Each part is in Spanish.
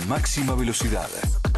máxima velocidad.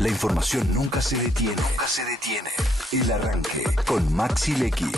La información nunca se detiene, nunca se detiene. El arranque con Maxi Lecky.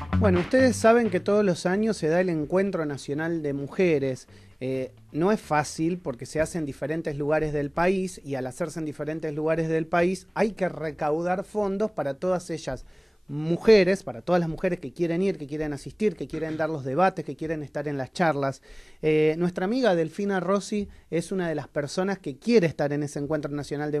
Bueno, ustedes saben que todos los años se da el Encuentro Nacional de Mujeres. Eh, no es fácil porque se hace en diferentes lugares del país y al hacerse en diferentes lugares del país hay que recaudar fondos para todas ellas mujeres, para todas las mujeres que quieren ir, que quieren asistir, que quieren dar los debates, que quieren estar en las charlas. Eh, nuestra amiga Delfina Rossi es una de las personas que quiere estar en ese encuentro nacional de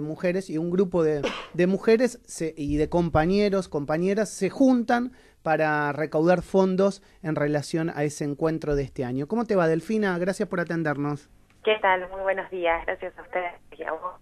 mujeres y un grupo de, mujeres y de compañeros, compañeras se juntan para recaudar fondos en relación a ese encuentro de este año. ¿Cómo te va, Delfina? Gracias por atendernos. ¿Qué tal? Muy buenos días. Gracias a ustedes y a vos.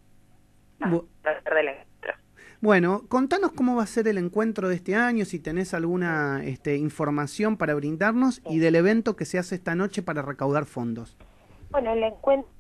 Bueno, contanos cómo va a ser el encuentro de este año, si tenés alguna este, información para brindarnos y del evento que se hace esta noche para recaudar fondos. Bueno, el encuentro,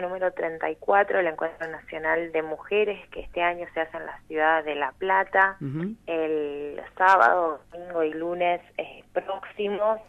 número 34, el Encuentro Nacional de Mujeres, que este año se hace en la ciudad de La Plata, el sábado, domingo y lunes eh, próximos,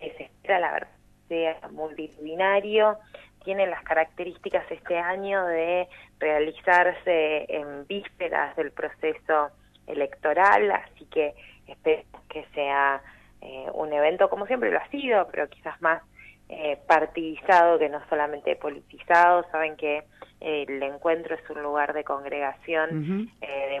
eh, se espera la verdad sea multitudinario tiene las características este año de realizarse en vísperas del proceso electoral, así que espero que sea eh, un evento como siempre lo ha sido, pero quizás más eh, partidizado que no solamente politizado. Saben que el encuentro es un lugar de congregación eh, de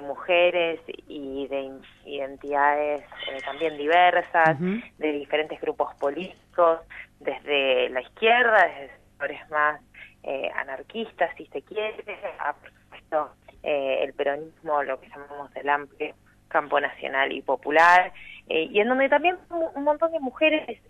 mujeres y de identidades también diversas, de diferentes grupos políticos, desde la izquierda, desde más eh, anarquistas, si se quiere, a, por supuesto eh, el peronismo, lo que llamamos el amplio campo nacional y popular, eh, y en donde también un montón de mujeres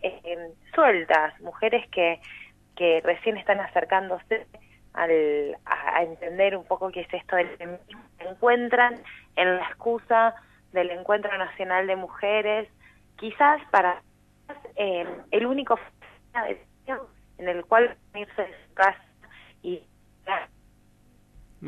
sueltas, mujeres que, que recién están acercándose al, a, entender un poco qué es esto del feminismo, se encuentran en la excusa del Encuentro Nacional de Mujeres, quizás para el único en el cual irse de su casa y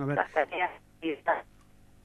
a ver.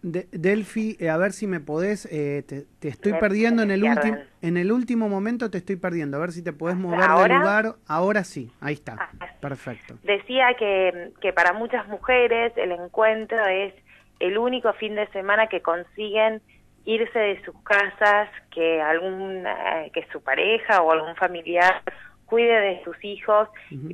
De, Delphi, eh, a ver si me podés, eh, te, estoy perdiendo en el último, en el último momento te estoy perdiendo, a ver si te podés mover ¿Ahora? lugar, ahora sí, ahí está, ah, perfecto. Decía que, que para muchas mujeres el encuentro es el único fin de semana que consiguen irse de sus casas, que algún, eh, que su pareja o algún familiar cuide de sus hijos y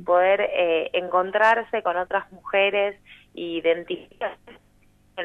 poder eh, encontrarse con otras mujeres y identificarse de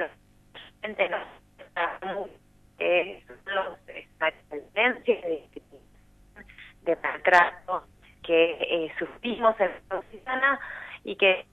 de maltrato que eh, sufrimos en la sociedad y que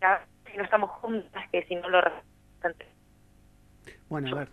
si no estamos juntas, que si no lo Bueno, a ver.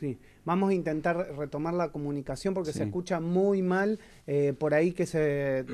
Sí. Vamos a intentar retomar la comunicación porque se escucha muy mal eh, por ahí que se,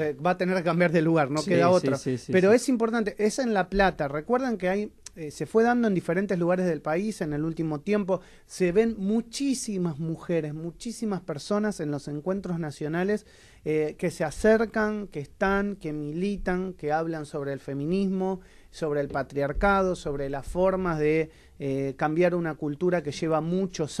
va a tener que cambiar de lugar, no queda otra. Pero es importante, es en La Plata. Recuerdan que hay eh, se fue dando en diferentes lugares del país en el último tiempo. Se ven muchísimas mujeres, muchísimas personas en los encuentros nacionales eh, que se acercan, que están, que militan, que hablan sobre el feminismo, sobre el patriarcado, sobre las formas de eh, cambiar una cultura que lleva muchos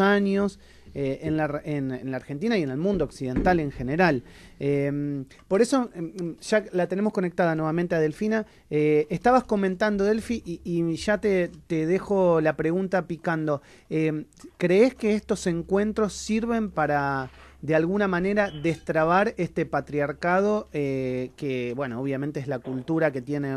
años eh, en, la, en, la, Argentina y en el mundo occidental en general. Em, por eso em, ya la tenemos conectada nuevamente a Delfina. Eh, estabas comentando, Delfi, y, y ya te, te, dejo la pregunta picando. Em, ¿Crees que estos encuentros sirven para de alguna manera destrabar este patriarcado eh, que, bueno, obviamente es la cultura que tiene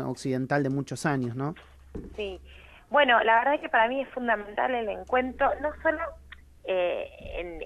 occidental de muchos años, ¿no? Sí. Bueno, la verdad es que para mí es fundamental el encuentro, no solo eh,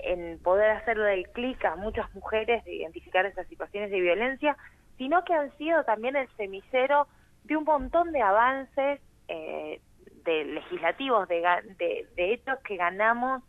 en, poder hacerlo del clic a muchas mujeres de identificar esas situaciones de violencia, sino que han sido también el semicero de un montón de avances eh, de legislativos, de, de, de hechos que ganamos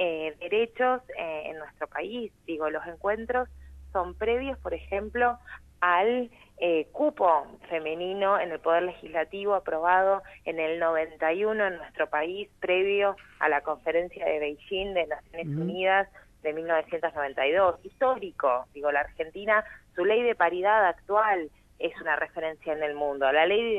eh, derechos eh, en nuestro país. Digo, los encuentros son previos, por ejemplo, al eh, cupo femenino en el Poder Legislativo aprobado en el 91 en nuestro país, previo a la conferencia de Beijing de Naciones Unidas de 1992. Histórico, digo, la Argentina, su ley de paridad actual es una referencia en el mundo, la ley de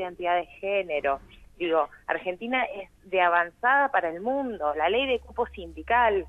identidad de género, Digo, Argentina es de avanzada para el mundo, la ley de cupo sindical,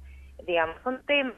digamos, son temas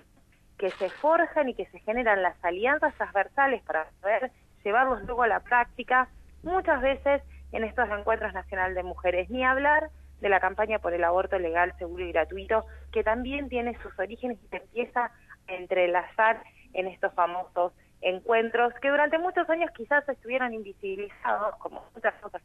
que se forjan y que se generan las alianzas transversales para poder llevarlos luego a la práctica, muchas veces en estos encuentros nacional de mujeres, ni hablar de la campaña por el aborto legal, seguro y gratuito, que también tiene sus orígenes y se empieza a entrelazar en estos famosos encuentros que durante muchos años quizás estuvieron invisibilizados como muchas otras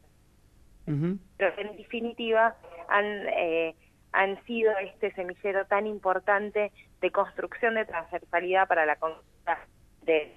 pero en definitiva han eh, han sido este semillero tan importante de construcción de transversalidad para la comunidad de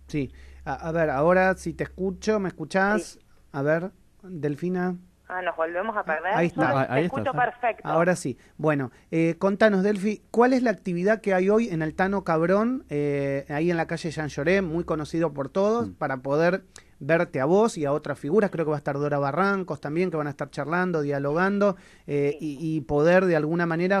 Sí, a, ver, ahora si te escucho, ¿me escuchás? A ver, Delfina. Ah, nos volvemos a perder. Ahí está. ahí escucho perfecto. Ahora sí. Bueno, eh, contanos, Delfi, ¿cuál es la actividad que hay hoy en el Tano Cabrón, eh, ahí en la calle Jean Lloré, muy conocido por todos, mm. para poder verte a vos y a otras figuras? Creo que va a estar Dora Barrancos también, que van a estar charlando, dialogando eh, y, poder de alguna manera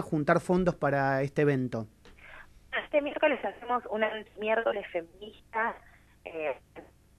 juntar fondos para este evento. Este miércoles hacemos un miércoles feminista, eh,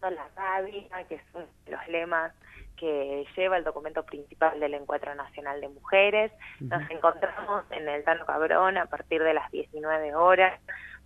la rabia, que son los lemas que lleva el documento principal del Encuentro Nacional de Mujeres. Nos encontramos en el Tano Cabrón a partir de las 19 horas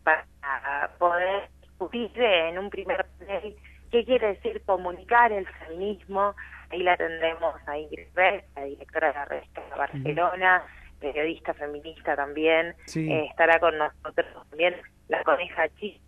para poder discutir en un primer panel qué quiere decir comunicar el feminismo. Ahí la tendremos a Ingrid Rez, la directora de la revista de Barcelona, periodista feminista también. Eh, estará con nosotros también la coneja Chis,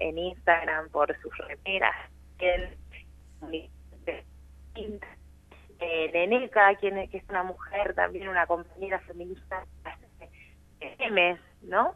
en Instagram por sus remeras. Eh, Neneca, quien, que es una mujer, también una compañera feminista, M, ¿no?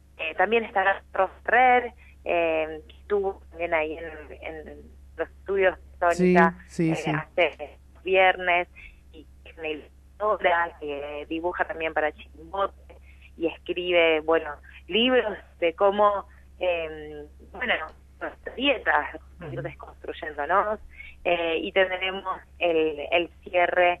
eh, también estará Rosrer, eh, estuvo también ahí en, los estudios de eh, hace viernes, y es una ilustradora que dibuja también para Chimbote y escribe, bueno, libros de cómo, eh, bueno, nuestra dieta, ir desconstruyéndonos, eh, y tendremos el, el cierre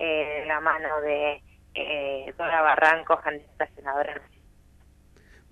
eh, la mano de eh, Dora Barranco, candidata senadora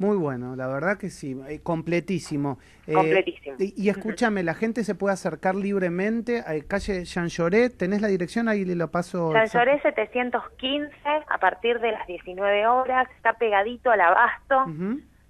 muy bueno, la verdad que sí, eh, completísimo. Eh, completísimo. y, escúchame, la gente se puede acercar libremente a calle Jean Lloret, ¿tenés la dirección? Ahí le lo paso. Jean Lloret 715, a partir de las 19 horas, está pegadito al abasto,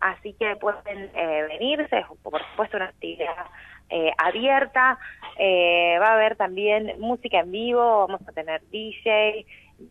así que pueden eh, venirse, por supuesto una actividad eh, abierta, eh, va a haber también música en vivo, vamos a tener DJ,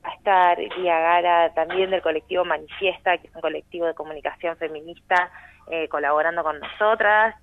va a estar Lía Gara también del colectivo Manifiesta, que es un colectivo de comunicación feminista, eh, colaborando con nosotras.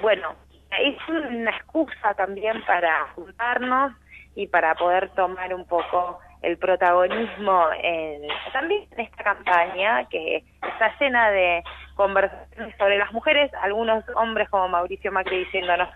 bueno, es una excusa también para juntarnos y para poder tomar un poco el protagonismo en, también en esta campaña que está llena de conversaciones sobre las mujeres, algunos hombres como Mauricio Macri diciéndonos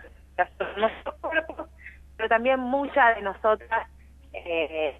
nuestros cuerpos, pero también muchas de nosotras eh,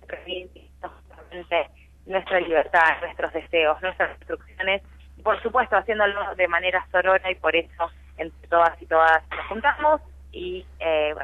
nuestra libertad, nuestros deseos, nuestras instrucciones, por supuesto haciéndolo de manera sorora y por eso entre todas y todas nos juntamos y eh,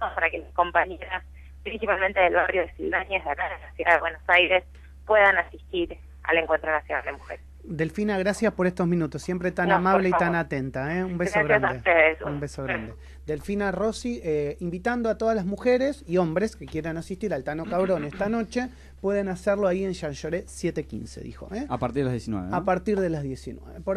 para que las compañeras principalmente del barrio de Sildañez, de acá de la ciudad de Buenos Aires, puedan asistir al Encuentro Nacional de Mujeres. Delfina, gracias por estos minutos, siempre tan amable y tan atenta. ¿eh? Un beso grande. Un beso grande. Delfina Rossi, eh, invitando a todas las mujeres y hombres que quieran asistir al Tano Cabrón esta noche, pueden hacerlo ahí en Chanchoré 715, dijo. ¿eh? A partir de las 19. A partir de las 19. Por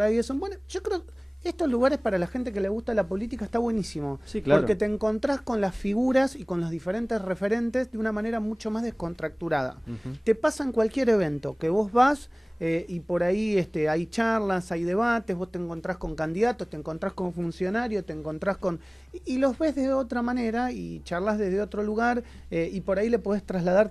ahí son bueno. Yo creo estos lugares para la gente que le gusta la política está buenísimo. Sí, claro. Porque te encontrás con las figuras y con los diferentes referentes de una manera mucho más descontracturada. Te pasa en cualquier evento que vos vas eh, y por ahí este, hay charlas, hay debates, vos te encontrás con candidatos, te encontrás con funcionarios, te encontrás con... Y, los ves de otra manera y charlas desde otro lugar eh, y por ahí le podés trasladar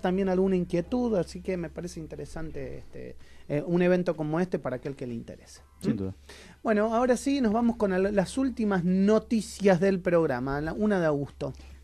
también alguna inquietud, así que me parece interesante este, eh, un evento como este para aquel que le interese. Sin duda. Bueno, ahora sí, nos vamos con las últimas noticias del programa, una de Augusto.